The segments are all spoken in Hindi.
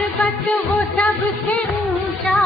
पर्वत हो सबसे ऊँचा।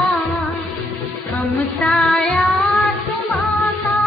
हम साया तुम्हारा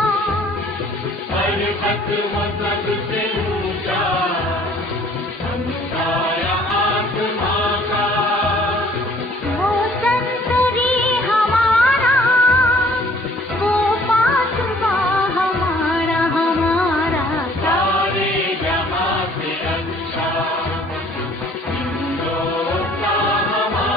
पर्वत हो सब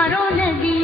चारों नदी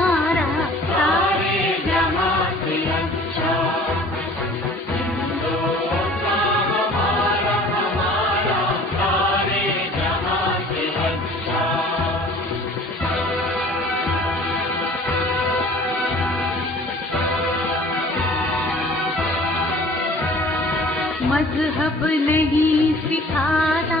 मज़हब नहीं सिखाता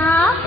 आप